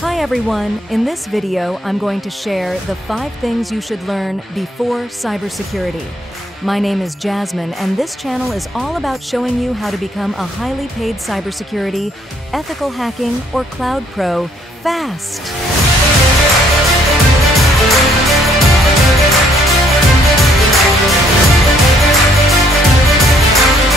Hi everyone, in this video I'm going to share the 5 things you should learn before cybersecurity. My name is Jasmine and this channel is all about showing you how to become a highly paid cybersecurity, ethical hacking, or cloud pro fast.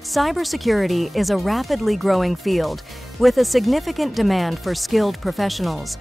Cybersecurity is a rapidly growing field with a significant demand for skilled professionals.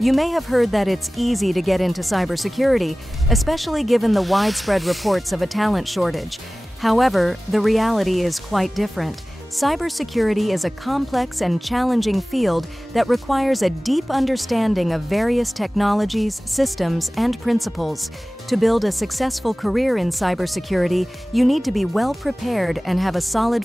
You may have heard that it's easy to get into cybersecurity, especially given the widespread reports of a talent shortage. However, the reality is quite different. Cybersecurity is a complex and challenging field that requires a deep understanding of various technologies, systems, and principles. To build a successful career in cybersecurity, you need to be well prepared and have a solid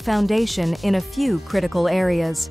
foundation in a few critical areas.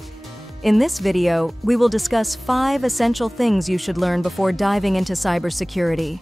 In this video, we will discuss five essential things you should learn before diving into cybersecurity.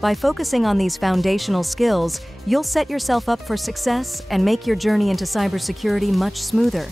By focusing on these foundational skills, you'll set yourself up for success and make your journey into cybersecurity much smoother.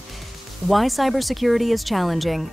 Why cybersecurity is challenging.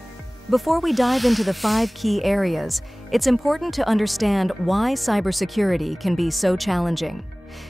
Before we dive into the five key areas, it's important to understand why cybersecurity can be so challenging.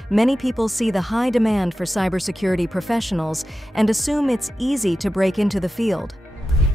Many people see the high demand for cybersecurity professionals and assume it's easy to break into the field.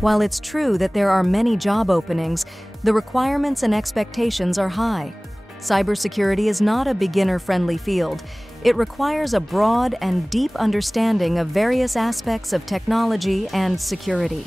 While it's true that there are many job openings, the requirements and expectations are high. Cybersecurity is not a beginner-friendly field. It requires a broad and deep understanding of various aspects of technology and security.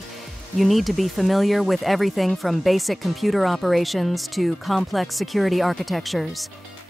You need to be familiar with everything from basic computer operations to complex security architectures.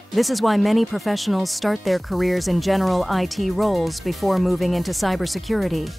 This is why many professionals start their careers in general IT roles before moving into cybersecurity.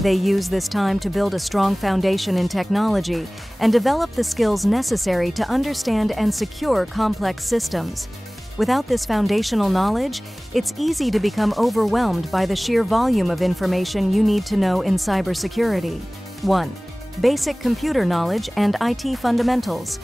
They use this time to build a strong foundation in technology and develop the skills necessary to understand and secure complex systems. Without this foundational knowledge, it's easy to become overwhelmed by the sheer volume of information you need to know in cybersecurity. 1. Basic computer knowledge and IT fundamentals.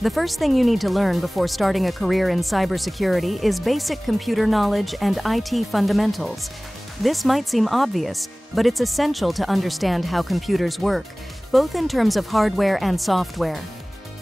The first thing you need to learn before starting a career in cybersecurity is basic computer knowledge and IT fundamentals. This might seem obvious, but it's essential to understand how computers work, both in terms of hardware and software.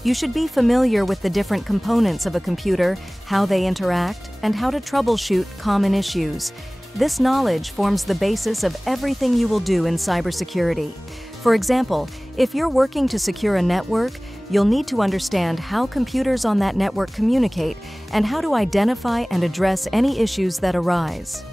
You should be familiar with the different components of a computer, how they interact, and how to troubleshoot common issues. This knowledge forms the basis of everything you will do in cybersecurity. For example, if you're working to secure a network, you'll need to understand how computers on that network communicate and how to identify and address any issues that arise.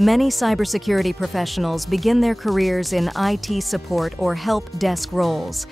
Many cybersecurity professionals begin their careers in IT support or help desk roles.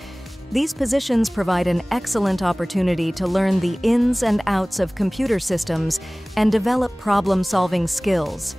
These positions provide an excellent opportunity to learn the ins and outs of computer systems and develop problem-solving skills.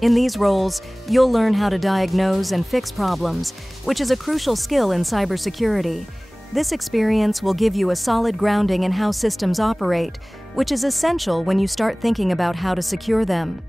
In these roles, you'll learn how to diagnose and fix problems, which is a crucial skill in cybersecurity. This experience will give you a solid grounding in how systems operate, which is essential when you start thinking about how to secure them.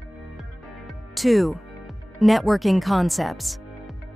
2. Networking concepts.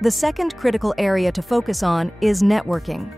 The second critical area to focus on is networking.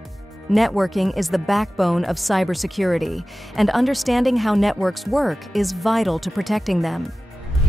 Networking is the backbone of cybersecurity, and understanding how networks work is vital to protecting them.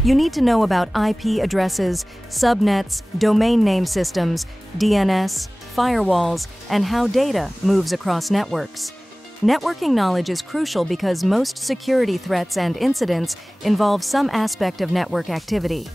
You need to know about IP addresses, subnets, domain name systems, DNS, firewalls, and how data moves across networks. Networking knowledge is crucial because most security threats and incidents involve some aspect of network activity.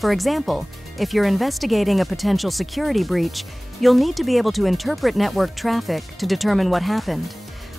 For example, if you're investigating a potential security breach, you'll need to be able to interpret network traffic to determine what happened.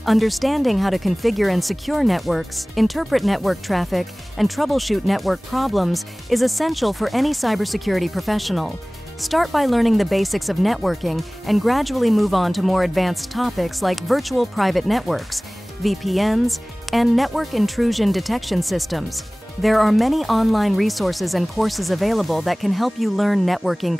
Understanding how to configure and secure networks, interpret network traffic, and troubleshoot network problems is essential for any cybersecurity professional. Start by learning the basics of networking and gradually move on to more advanced topics like virtual private networks, VPNs, and network intrusion detection systems. There are many online resources and courses available that can help you learn networking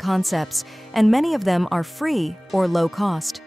concepts, and many of them are free or low cost.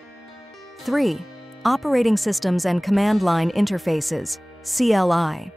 3. Operating Systems and Command Line Interfaces, CLI.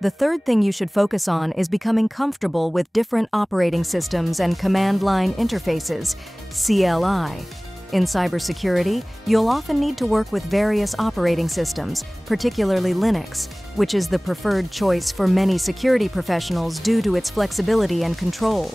The third thing you should focus on is becoming comfortable with different operating systems and command line interfaces, CLI. In cybersecurity, you'll often need to work with various operating systems, particularly Linux, which is the preferred choice for many security professionals due to its flexibility and control.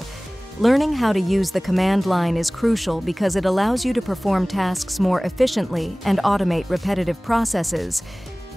Learning how to use the command line is crucial because it allows you to perform tasks more efficiently and automate repetitive processes.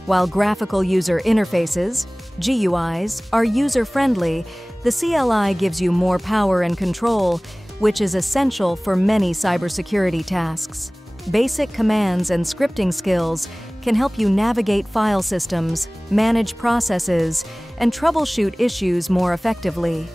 While graphical user interfaces, GUIs, are user-friendly, the CLI gives you more power and control, which is essential for many cybersecurity tasks. Basic commands and scripting skills can help you navigate file systems, manage processes, and troubleshoot issues more effectively.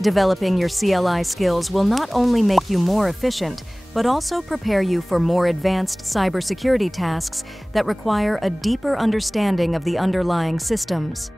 Developing your CLI skills will not only make you more efficient, but also prepare you for more advanced cybersecurity tasks that require a deeper understanding of the underlying systems.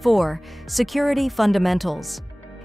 4. Security Fundamentals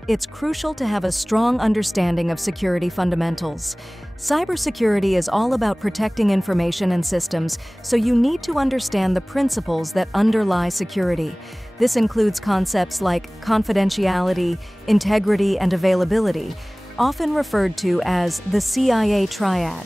it's crucial to have a strong understanding of security fundamentals. Cybersecurity is all about protecting information and systems, so you need to understand the principles that underlie security. This includes concepts like confidentiality, integrity, and availability, often referred to as the CIA triad.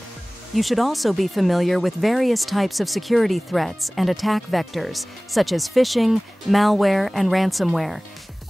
You should also be familiar with various types of security threats and attack vectors, such as phishing, malware, and ransomware.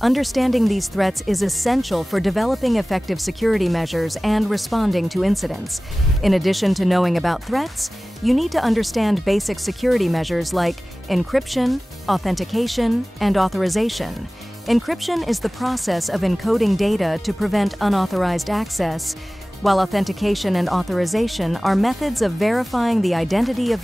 Understanding these threats is essential for developing effective security measures and responding to incidents. In addition to knowing about threats, you need to understand basic security measures like encryption, authentication, and authorization. Encryption is the process of encoding data to prevent unauthorized access, while authentication and authorization are methods of verifying the identity of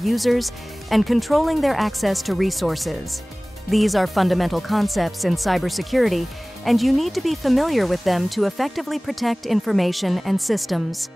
users and controlling their access to resources. These are fundamental concepts in cybersecurity, and you need to be familiar with them to effectively protect information and systems.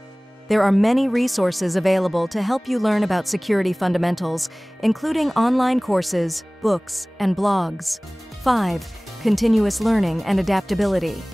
There are many resources available to help you learn about security fundamentals, including online courses, books, and blogs. 5. Continuous learning and adaptability.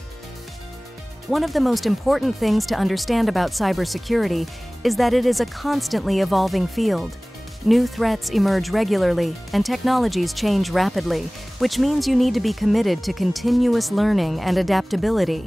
One of the most important things to understand about cybersecurity is that it is a constantly evolving field. New threats emerge regularly, and technologies change rapidly, which means you need to be committed to continuous learning and adaptability.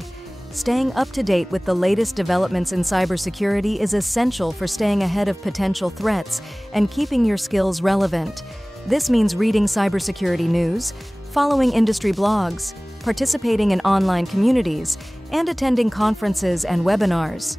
Staying up to date with the latest developments in cybersecurity is essential for staying ahead of potential threats and keeping your skills relevant. This means reading cybersecurity news, following industry blogs, participating in online communities, and attending conferences and webinars.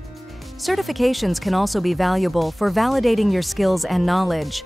Certifications can also be valuable for validating your skills and knowledge.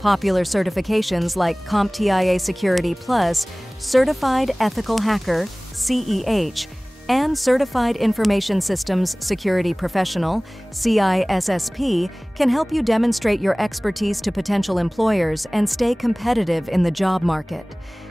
Popular certifications like CompTIA Security Plus, Certified Ethical Hacker, CEH, and Certified Information Systems Security Professional, CISSP, can help you demonstrate your expertise to potential employers and stay competitive in the job market.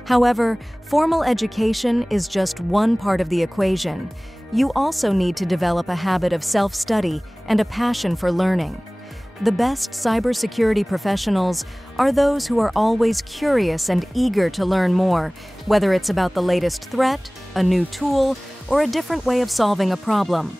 However, formal education is just one part of the equation. You also need to develop a habit of self-study and a passion for learning. The best cybersecurity professionals are those who are always curious and eager to learn more, whether it's about the latest threat, a new tool, or a different way of solving a problem.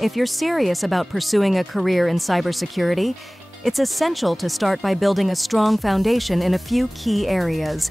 If you're serious about pursuing a career in cybersecurity, it's essential to start by building a strong foundation in a few key areas,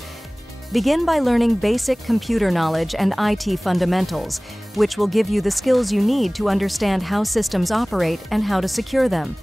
Begin by learning basic computer knowledge and IT fundamentals, which will give you the skills you need to understand how systems operate and how to secure them.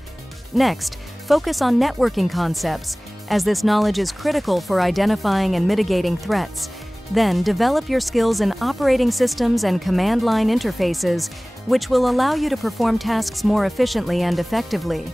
Next, focus on networking concepts, as this knowledge is critical for identifying and mitigating threats. Then, develop your skills in operating systems and command line interfaces, which will allow you to perform tasks more efficiently and effectively.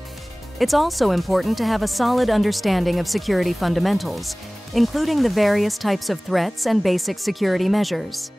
It's also important to have a solid understanding of security fundamentals including the various types of threats and basic security measures.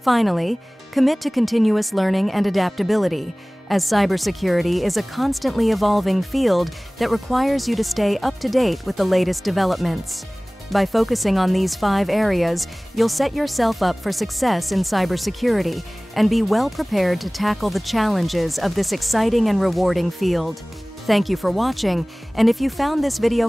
Finally, commit to continuous learning and adaptability, as cybersecurity is a constantly evolving field that requires you to stay up to date with the latest developments. By focusing on these five areas, you'll set yourself up for success in cybersecurity and be well prepared to tackle the challenges of this exciting and rewarding field. Thank you for watching, and if you found this video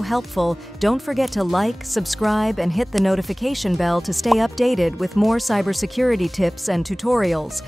helpful, don't forget to like, subscribe, and hit the notification bell to stay updated with more cybersecurity tips and tutorials.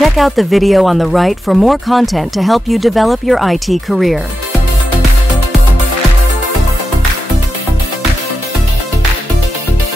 Check out the video on the right for more content to help you develop your IT career.